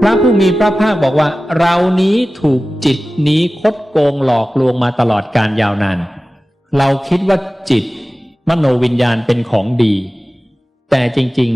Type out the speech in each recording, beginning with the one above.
พระผู้มีพระภาคบอกว่า เรานี้ถูกจิตนี้คดโกงหลอกลวงมาตลอดการยาวนาน เราคิดว่าจิต มโนวิญญาณเป็นของดี แต่จริง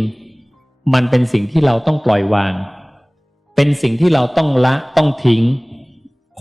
ๆ มันเป็นสิ่งที่เราต้องปล่อยวาง เป็นสิ่งที่เราต้องละต้องทิ้ง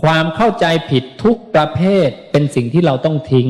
ความเข้าใจผิดทุกประเภทเป็นสิ่งที่เราต้องทิ้ง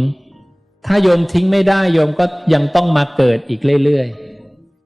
ถ้าโยมทิ้งไม่ได้โยมก็ยังต้องมาเกิดอีกเรื่อยๆ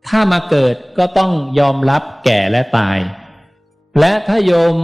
ถ้ามาเกิดก็ต้องยอมรับแก่และตาย และถ้าโยม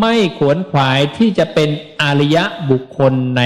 ไม่ขวนขวายที่จะเป็นอริยะบุคคลใน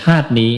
ชาตินี้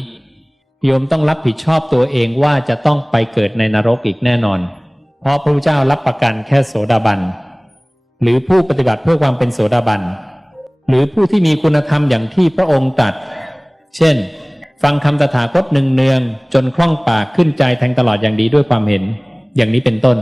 โยมต้องรับผิดชอบตัวเองว่าจะต้องไปเกิดในนรกอีกแน่นอน เพราะพระพุทธเจ้ารับประกันแค่โสดาบัน หรือผู้ปฏิบัติเพื่อความเป็นโสดาบัน หรือผู้ที่มีคุณธรรมอย่างที่พระองค์ตรัดเช่น ฟังคำตถาคตหนึ่งเนืองจนคล่องปากขึ้นใจแทงตลอดอย่างดีด้วยความเห็น อย่างนี้เป็นต้น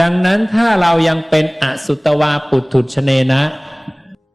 ดังนั้นถ้าเรายังเป็นอสุตวาปุถุชเนนะ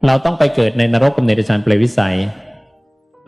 เราต้องไปเกิดในนรกกับเนรชานเปรวิสัย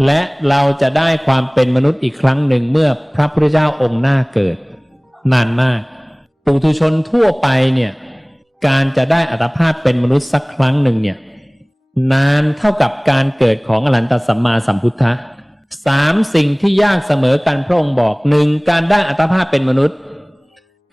และเราจะได้ความเป็นมนุษย์อีกครั้งหนึ่งเมื่อพระพุทธเจ้าองค์หน้าเกิด นานมาก ปุถุชนทั่วไปเนี่ยการจะได้อัตภาพเป็นมนุษย์สักครั้งหนึ่งเนี่ยนานเท่ากับการเกิดของอรหันตสัมมาสัมพุทธะสามสิ่งที่ยากเสมอกันพระองค์บอกหนึ่งการได้อัตภาพเป็นมนุษย์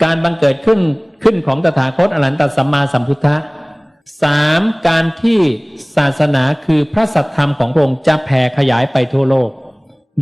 การบังเกิดขึ้นขึ้นของตถาคตอรหันตสัมมาสัมพุทธะสามการที่ศาสนาคือพระสัทธรรมของพระองค์จะแผ่ขยายไปทั่วโลก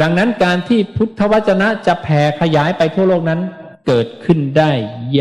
ดังนั้นการที่พุทธวจนะจะแผ่ขยายไปทั่วโลกนั้น เกิดขึ้นได้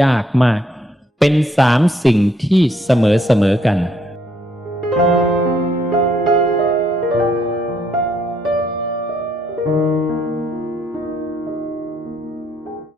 ยากมาก เป็นสามสิ่งที่เสมอเสมอกัน